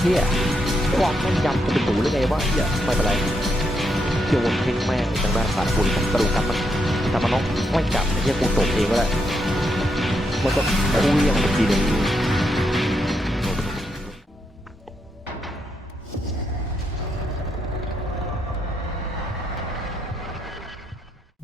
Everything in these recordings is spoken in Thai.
เฮียความแม่นยำกูเป็นศูหรือไงวะเฮียไม่เป็นไรเกี่ยววนเพ่งแม่งทางด้านขาคุณกระดูกกันมันกลับมาน้องไม่กลับไอ้เฮียกูจบเองก็ได้มันก็คุยยังอีกทีหนึ่ง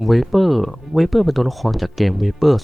เวเปอร์เวเปอร์เป็นตัวละครจากเกมเวเปอร์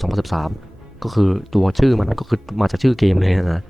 2013 ก็คือตัวชื่อมันก็คือมาจากชื่อเกมเลยนะ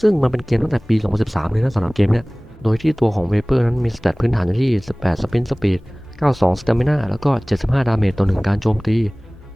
ซึ่งมันเป็นเกมตั้งแต่ปี 2013 เลยนะสำหรับเกมเนี้ย โดยที่ตัวของเวเปอร์นั้นมีสเตตพื้นฐานอยู่ที่ 18 สปินสปีด 92 สเตมินาแล้วก็ 75 ดาเมจต่อหนึ่งการโจมตี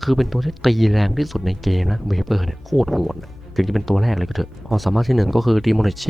คือเป็นตัวที่ตีแรงที่สุดในเกมนะ เวเปอร์เนี่ยโคตรโหดถึงจะเป็นตัวแรกเลยก็เถอะความสามารถที่หนึ่งก็คือ Demolish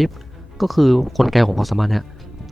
ก็คือกลไกของความสามารถเนี่ย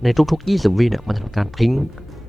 ในทุก ๆ 20 วิเนี่ยมันจะทำการทิ้ง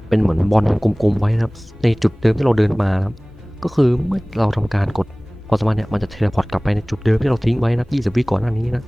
เป็นเหมือนบอลกลมๆไว้นะครับ ในจุดเดิมที่เราเดินมานะครับก็คือเมื่อเราทำการกดความสามารถเนี่ยมันจะเทเลพอร์ตกลับไปในจุดเดิมที่เราทิ้งไว้นะ20 วิก่อนหน้านี้นะ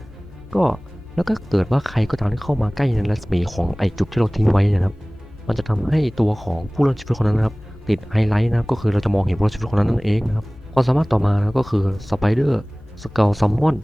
ก็แล้วก็เกิดว่าใครก็ตามที่เข้ามาใกล้ในรัศมีของไอจุดที่เราทิ้งไว้นะครับ มันจะทำให้ตัวของผู้รอดชีวิตคนนั้นนะครับ ติดไฮไลท์นะครับก็คือเราจะมองเห็นผู้รอดชีวิตคนนั้นนั่นเองนะครับความสามารถต่อมานะก็คือสไปเดอร์สเกลซัมมอน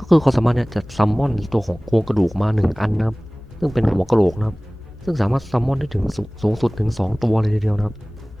ก็คือความสามารถเนี่ยจะซัมมอนตัวของโครงกระดูกมาหนึ่งอันนะครับ ซึ่งเป็นหัวกระโหลกนะครับ ซึ่งสามารถซัมมอนได้ถึงสูงสุดถึง 2 ตัวเลยทีเดียวนะครับ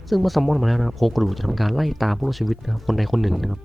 ซึ่งเมื่อซัมมอนมาแล้วนะโครงกระดูกจะทำการไล่ตามผู้รอดชีวิตนะครับคนใดคนหนึ่งนะครับ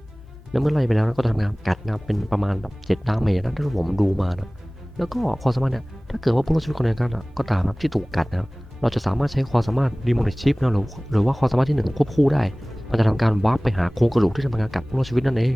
แล้วเมื่อไล่ไปแล้วก็จะทำการกัดนะครับเป็นประมาณแบบเจ็ดดาเมจนะที่ผมดูมานะแล้วก็ความสามารถเนี่ยถ้าเกิดว่าผู้รอดชีวิตคนใดก็ก็ตามนะที่ถูกกัดนะครับเราจะสามารถใช้ความสามารถดีโมนิชิปนะหรือหรือว่าความสามารถที่หนึ่งควบคู่ได้ มันจะทำการวาร์ปไปหาโครงกระดูกที่ทำการกัดผู้รอดชีวิตนั่นเอง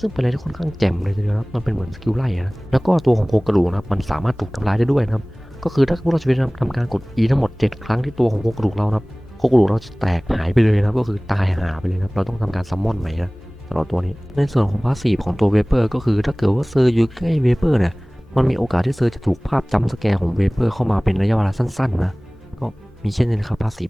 ซึ่งเป็นอะไรที่ค่อนข้างแจ่มเลยทีเดียวนะครับมันเป็นเหมือนสกิลไล่นะแล้วก็ตัวของโครงกระดูกนะครับมันสามารถถูกทำลายได้ด้วยนะครับก็คือถ้าผู้รอดชีวิตทำการกด E ทั้งหมด 7 ครั้งที่ตัวของโครงกระดูกเรานะครับโครงกระดูกเราจะแตกหายไปเลยนะก็คือตายหาไปเลยนะเราต้องทำการซัมมอนใหม่นะำหรับตัวนี้ ในส่วนของพาสซีฟของตัวเวเปอร์ก็คือถ้าเกิดว่าเซอร์อยู่ใกล้เวเปอร์เนี่ยมันมีโอกาสที่เซอร์จะถูกภาพจำสแกร์ของเวเปอร์เข้ามาเป็นระยะเวลาสั้นๆนะก็มีเช่นนี้นะครับพาสซีฟ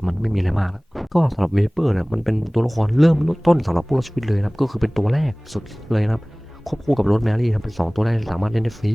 มันไม่มีอะไรมากแล้วก็สำหรับเวเปอร์เนี่ยมันเป็นตัวละครเริ่มต้นสำหรับผู้รอดชีวิตเลยนะครับก็คือเป็นตัวแรกสุดเลยนะครับควบคู่กับโรสแมรี่นะครับเป็นสองตัวแรกสามารถเล่นได้ฟรี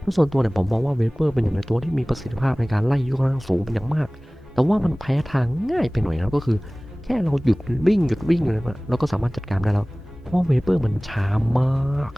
เพราะส่วนตัวเนี่ยผมมองว่าเวเปอร์เป็นหนึ่งในตัวที่มีประสิทธิภาพในการไล่ยุคค่างสูงเป็นอย่างมาก แต่ว่ามันแพ้ทางง่ายไปหน่อยนะก็คือ แค่เราหยุดวิ่งหยุดวิ่งเลยนะเราก็สามารถจัดการได้แล้ว เพราะว่าเวเปอร์มันช้ามาก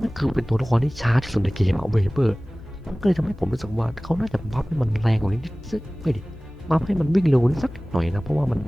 นั่นคือเป็นตัวละครที่ช้าที่สุดในเกมอะเวเปอร์มันก็เลยทำให้ผมรู้สึกว่าเขาน่าจะบัฟให้มันแรงกว่านี้นิดสักไม่ดิบัฟให้มันวิ่งเร็วนิดสักหน่อยนะเพราะว่ามัน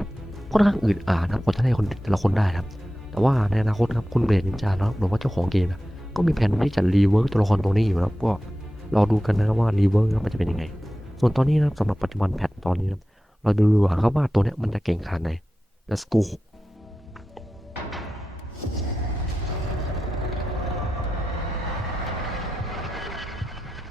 ค่อนข้างอืดอาดนะกว่าจะได้คนแต่ละคนได้ครับ แต่ว่าในอนาคตครับคุณเบรดนินจาแล้วหรือว่าเจ้าของเกมนะก็มีแผนที่จะรีเวิร์กตัวละครตัวนี้อยู่นะก็รอดูกันนะครับว่ารีเวิร์กมันจะเป็นยังไง ส่วนตอนนี้นะสำหรับปัจจุบันแพทตอนนี้นะเราดูดีกว่าครับว่าตัวเนี้ยมันจะเก่งขนาดไหน Let's go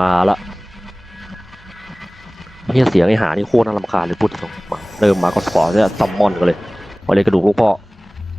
มาละเฮียเสียงไอ้หานี่โคตรน่ารำคาญเลยพูดตรงมาเริ่มมาก็ขอเนี่ยซัมมอนกันเลยมาเลยกระดูกลูกพ่อ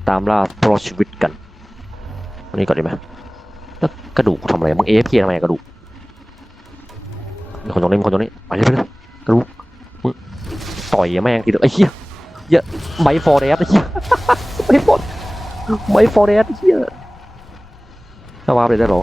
ตามล่าปลอดชีวิตกันอันนี้ก่อนดีไหมแล้วกระดูกทำอะไรมึงเอฟเทำไมกระดูกคนตรงนี้คนตรงนี้ไปเลยไปเลยกระดูกมึงต่อยแม่งทีเดียวไอ้เหี้ยเยอะไบฟอร์เรสไอ้เหี้ยไบฟอร์ไบฟอร์เรสไอ้เหี้ยถ้าวาร์ปได้หรอ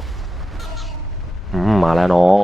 มาแล้วน้อง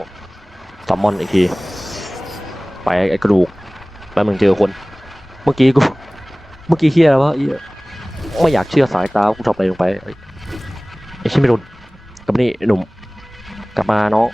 ซัมมอนอีกที ไปไอ้กระดูก แล้วมึงเจอคน เมื่อกี้กู เมื่อกี้เฮียแล้ววะไม่อยากเชื่อสายตากูทำอะไรลงไปไอ้ไอ้ชิไม่รุนกับนี่หนุ่ม กลับมาน้อง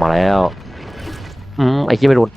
มาแล้ว อืมไอ้เฮียไม่รุน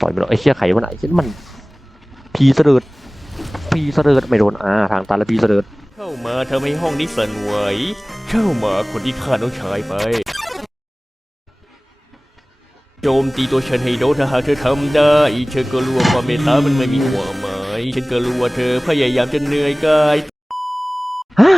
ต่อยไปแล้วไอ้เฮียไข่มันไหนไอ้เฮียมัน พีเสดิร์ดพีเสดิร์ดไม่โดนอ่าทางตันแล้วพีเสดิร์ด เข้ามาทำให้ห้องนี้สั่นไหวเข้ามาคนที่ฆ่าน้องชายไป โจมตีตัวฉันให้โดนถ้าหากเธอทำได้ฉันก็รู้ว่าความเมตตามันไม่มีความหมายฉันก็รู้ว่าเธอพยายามจะเหนื่อยกายฮะ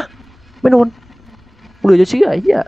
ไม่โดนเหลือจะเชื่อไอ้เหี้ย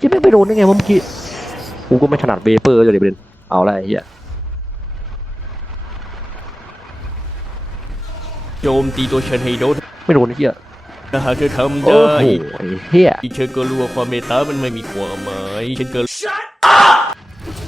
ที่ไม่ไปโดนได้ไงเมื่อกี้กูก็ไม่ถนัดเวเปอร์เลยประเด็นเอาละไอ้เหี้ย โจมตีตัวฉันให้โดนไม่โดนไอ้เหี้ยถ้าหากเธอทำโอ้ได้โหไอ้เหี้ยฉันก็รู้ว่าความเมตตามันไม่มีความหมายฉันก็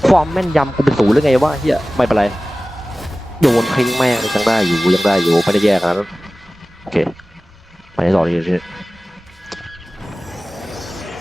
ความแม่นยำกูเป็นศูนย์หรือไงวะไอ้เหี้ยไม่เป็นไรโยนเพ่งแม่งยังได้อยู่ยังได้อยู่ไม่ได้แย่ขนาดนั้นโอเคไปต่อดีที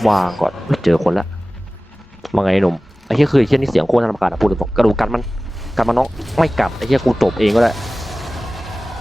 วางก่อนเฮ้ยเจอคนละมาไงหนุ่มไอ้เหี้ยคือไอ้เหี้ยนี่เสียงโคตรน่ารำคาญอะพูดตรงๆกระดูกกันมันกันมันน้องไม่กลับไอ้เหี้ยกูจบเองก็ได้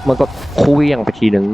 มันก็คุยยังไปทีหนึ่ง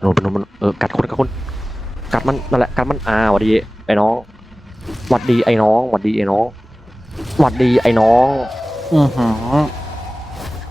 โนนมันเออกัดคนกัดคนกัดมันนั่นแหละกัดมันอ่าหวัดดีไอ้น้องหวัดดีไอ้น้องหวัดดีไอ้น้องหวัดดีไอ้น้อง อือหือ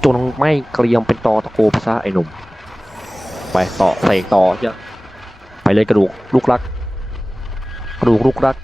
จนไม่เกรียมเป็นตอตะโกภาษาไอ้หนุ่ม ไปต่อเสกต่อเหี้ยอะไปเลยกระดูกลูกรัก กระดูกลูกรัก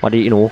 หวัดดีไอ้หนู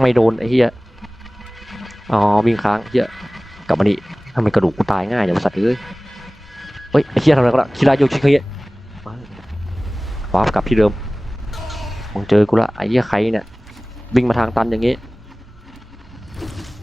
ไม่โดนไอ้เหี้ยอ๋อวิ่งค้างเหี้ยกลับมานี่ ทำไมกระดูกกูตายง่ายอย่างสัตว์เอ้ยเฮ้ยไอ้เหี้ยทำอะไรก็ได้คิราโยชิเคเยะวาร์ปกลับที่เดิมมึงเจอกูละไอ้เหี้ยใครเนี่ยวิ่งมาทางตันอย่างงี้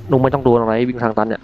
หนุ่มไม่ต้องโดนอะไรวิ่งทางตันเนี่ย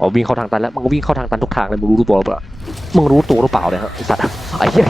อ๋อวิ่งเข้าทางตันแล้วมึงก็วิ่งเข้าทางตันทุกทางเลยมึงรู้ตัวหรือเปล่ามึงรู้ตัวหรือเปล่าเนี่ยครับไอ้สัตว์ไอ้เหี้ย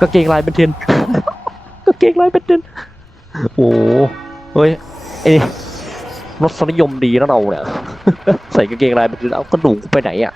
กางเกงลายเป็นเทนกางเกงลายเป็นเทนโอ้โหเฮ้ยไอ้รสนิยมดีนะเราเนี่ย ใส่กางเกงลายเป็นเทนเอากระดูกไปไหนอะ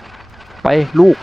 ไปลูก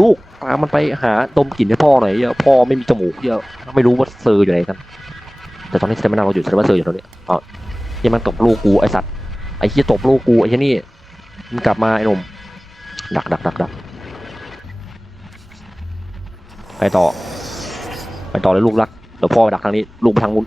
ลูกตามมันไปหาดมกลิ่นให้พ่อหน่อยเหี้ยพ่อไม่มีจมูกเหี้ยไม่รู้ว่าเซอร์อยู่ไหนกัน แต่ตอนนี้เซอร์ไม่นั่งเราอยู่แสดงว่าเซอร์อยู่ตรงนี้อ๋อเหี้ยมันตบลูกกูไอสัตว์ไอเหี้ยตบลูกกูไอเหี้ยนี่มันกลับมาไอ้หนุ่มดักดักดักดักไปต่อ ไปต่อเลยลูกรักเดี๋ยวพ่อไปดักทางนี้ลูกไปทางนู้น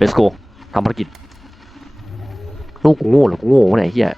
let's go ทำภารกิจลูกกูโง่หรือกูโง่ไหนเหี้ย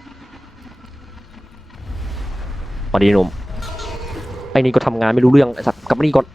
สวัสดีหนุ่มไอ้นี่ก็ทำงานไม่รู้เรื่องไอ้สัตว์กลับมานี่ก่อน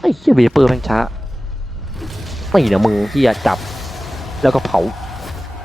ไอ้เหี้ยเวเปอร์แม่งช้าไม่เนี่ยมึงเหี้ยจับ แล้วก็เผา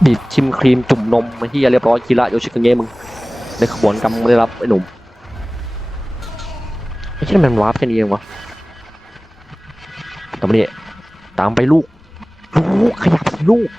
บีบชิมครีมจุ่มนมไอ้เหี้ยเรียบร้อยคีระโยชิคังเงะมึงในขบวนกรรมได้รับไอ้หนุ่มไอ้เหี้ยมันวาร์ปแค่นี้เองวะกลับมนี่ตามไปลูก ลูกขยับลูก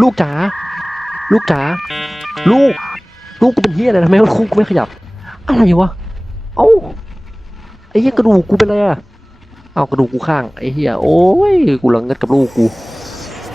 ลูกจ๋าลูกจ๋าลูก ลูกกูเป็นเหี้ยอะไรทำไมลูกกูไม่ขยับ อะไรวะ เอ้าไอ้เหี้ยกระดูกกูเป็นไรอะเอากระดูกกูข้างไอ้เหี้ยโอ้ยกูหลังเงินกับลูกกู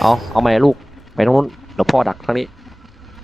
เอาเอาไหมลูกไปตรงนู้นเดี๋ยวพ่อดักทางนี้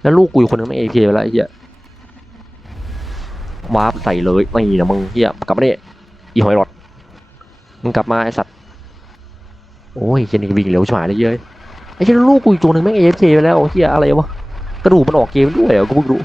แล้วลูกกูอยู่คนนึงไม่เอพีไปแล้วไอ้เหี้ยวาร์ปใส่เลยไม่นะมึงเหี้ยกลับมาเนี่ยอีหอยหลอดมึงกลับมาไอสัตว์โอ้ยเจนี่วิ่งเร็วชิบหายเลยเย้ยไอ้เหี้ยลูกกูอีกตัวหนึงไม่เอฟไปแล้วเหี้ยอะไรวะกระดูกมันออกเกมด้วยเหรอกูเพิ่งรู้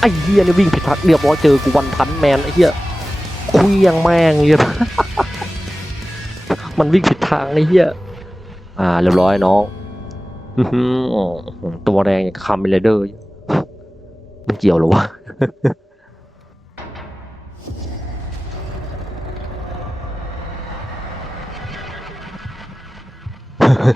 ไอ้เฮียเนี่ยวิ่งผิดทางเรียบร้อยเจอกูวันพันแมนไอ้เฮียคุยยังแม่งเลยมันวิ่งผิดทางไอ้เฮียอ่า เรียบร้อยน้องตัวแรงอย่างคาร์เมลเดอร์มันเกี่ยวหรอวะ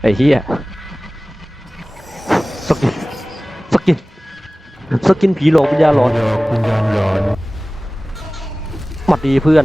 ไอ้เฮียสกินสกิน สกินผีหลอกวิญญาณหลอนคุณยานหลอนหมัดดีเพื่อน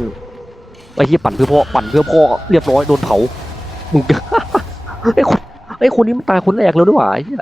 ไอ้ที่ปั่นเพื่อพ่อปั่นเพื่อพ่อเรียบร้อยโดนเผามึงไอ้คนไอ้คนนี้มันตายคนแรกเลยด้วยวะไอ้เหี้ย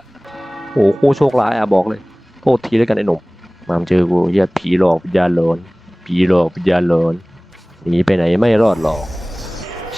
โอ้โหโคตรโชคร้ายอะบอกเลยโทษทีแล้วกันไอ้หนุ่มมาเจอกูเหี้ยผีหลอกวิญญาณหลอนผีหลอกวิญญาณหลอนหนีไปไหนไม่รอดหรอก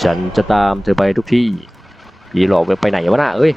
ฉันจะตามเธอไปทุกที่ผีหลอกไปไหนวะน่ะเอ้ย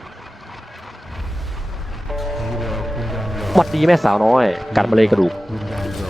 วัดดีแม่สาวน้อย กัดมาเลยกระดูก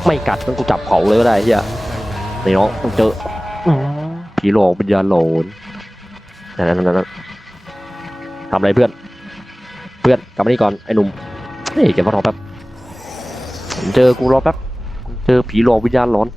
ไม่กัดต้องกูจับเผาเลยก็ได้เฮียนี่น้องต้องเจอผีหลอกวิญญาณหลอนนั่นนั่นนั่นทำอะไรเพื่อน เพื่อนกลับมานี่ก่อนไอ้หนุ่มเฮ้ยเก็บมารอแป๊บเจอกูรอแป๊บเจอผีหลอกวิญญาณหลอน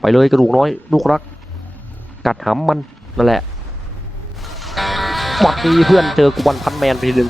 ไปเลยกระดูกน้อยลูกรัก กัดหำมันนั่นแหละหวัดดีเพื่อนเจอกูวันพันแมนไปทีนึง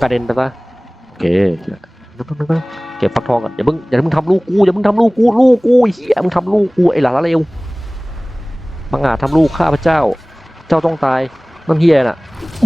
กระเด็นไปซะโอเค นึกนึกนึกเก็บฟักทองก่อนอย่าเพิ่งอย่าเพิ่งทำลูกกูอย่าเพิ่งทำลูกกูลูกกู้เฮียมึงทำลูกกูไอ้หลานละเลวบังอาจทำลูกข้าพเจ้า เจ้าต้องตายนั่นเฮียน่ะ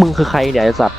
มึงคือใครเนี่ยไอ้สัตว์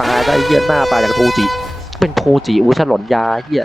ตายได้เฮียหน้าตายจากโทจิ เป็นโทจิอูชันหลอนยาเฮีย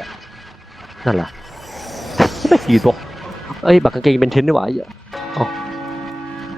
นั่นล่ะไม่ดีตัวเอ้ยบักกางเกงเป็นเทนด้วยวะเฮียอ๋อ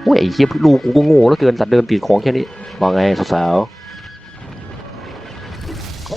โอ้ยไอ้เฮียลูกกูก็โง่แล้วเกินสัตว์เดินติดของแค่นี้ว่าไงสาวๆ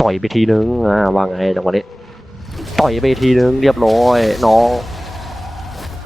ต่อยไปทีนึงอ่าว่าไงจังหวะนี้ต่อยไปทีนึงเรียบร้อยน้อง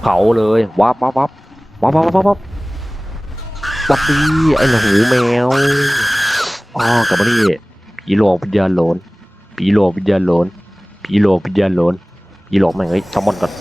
เผาเลยวับวับวับวับวับวับวับวับดีไอ้หนูแมวอ๋อกลับมานี่ผีหลอกวิญญาณหลอนผีหลอกวิญญาณหลอนผีหลอกวิญญาณหลอนผีหลอกแม่งเฮ้ยซัมมอนก่อน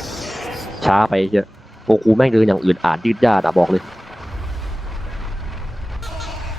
ช้าไปเยอะโอ้กูแม่งเดินอย่างอื่นอ่านยืดยาดอะบอกเลย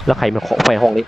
แล้วใครมาเคาะไฟห้องนี้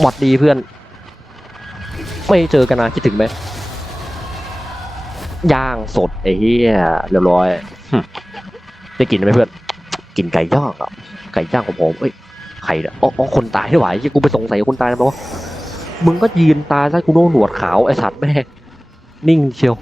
หวัดดีเพื่อน ไม่เจอกันนานคิดถึงไหมย่างสดไอ้เหี้ยเรียบร้อยหึได้กินไหมเพื่อนกินไก่ย่างอะไก่ย่างของผมเอ้ยใครเนี่ยอ๋ออ๋อคนตายไม่ไหวที่กูไปสงสัยคนตายแล้วมั้งวะมึงก็ยืนตายซะกูโน่นหนวดขาวไอ้สัตว์แม่งนิ่งเชียว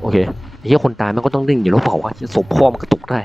โอเคไอ้เหี้ยคนตายมันก็ต้องนิ่งอยู่แล้วเปล่าวะศพพ่อมันกระตุกได้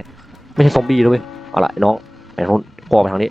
ไม่ใช่ซอมบี้เลยเว้ยเอาล่ะไรน้องไปทางโน้นพ่อไปทางนี้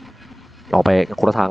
เราไปคนละทาง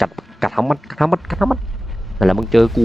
จัดกัดทำมันกัดทำมันกัดทำมันนั่นแหละมึงเจอกู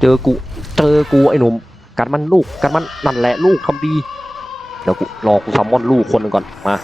เจอกู เจอกูไอ้หนุ่มกัดมันลูกกัดมันนั่นแหละลูกทำดีเดี๋ยวกูรอกูซัมมอนลูกคนหนึ่งก่อนมา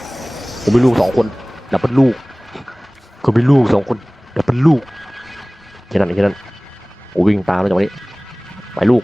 กูมีลูกสองคนเดี๋ยวเป็นลูกกูมีลูกสองคนเดี๋ยวเป็นลูกแค่นั้นแค่นั้นกูวิ่งตามไปจังหวะนี้ไปลูก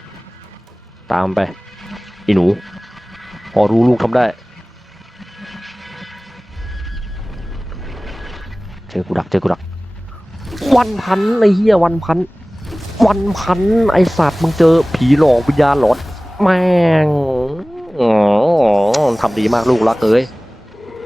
ตามไปไอ้หนู พอรู้ลูกทำได้เจอกูดักเจอกูดัก วันพันไอ้เหี้ยวันพัน วันพันไอสัตว์มึงเจอผีหลอกวิญญาณหลอนแม่งอ๋อทำดีมากลูกรักเอ้ย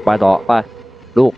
ไปต่อไปลูก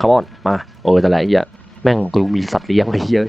คารมอนมาเออแต่ละไอ้เหี้ยแม่งกูมีสัตว์เลี้ยงเลยเหี้ย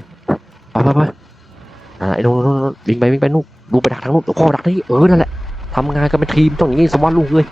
ไปไปไปอ่าไอ้นู่นนู่นนู่นวิ่งไปวิ่งไปนู่นลูไปดักทางนู่นพ่อดักนี่เออนั่นแหละทำงานกันเป็นทีมต้องอย่างนี้สมวันลูกเลย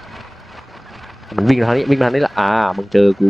มันวิ่งทางนี้วิ่งทางนี้แหละอ่ามึงเจอกู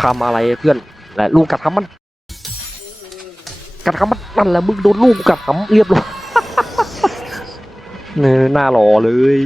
ทำอะไรเพื่อนแหละลูกกัดทำมัน กัดคำมันนั่นแหละมึงโดนลูกกัดคำเรียบร้อยเนื้อหน้าหล่อเลย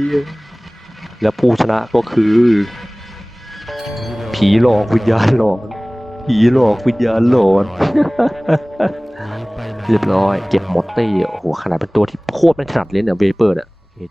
แล้วผู้ชนะก็คือ ผีหลอกวิญญาณหลอนผีหลอกวิญญาณหลอนเรียบร้อย เก็บหมดตี้โอ้โหขนาดเป็นตัวที่โคตรไม่ถนัดเล่นเนี่ยเวเปอร์เนี่ย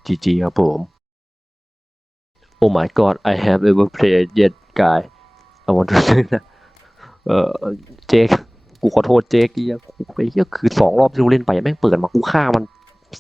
จีจีครับผม Oh my god I have ever played yet guy I want to say นะเออเจค กูขอโทษเจ๊กเฮียไอ้เฮียคือสองรอบที่กูเล่นไปแม่งเปิดมากูฆ่ามัน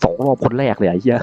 สองรอบคนแรกเลยไอ้เฮีย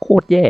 โคตรแย่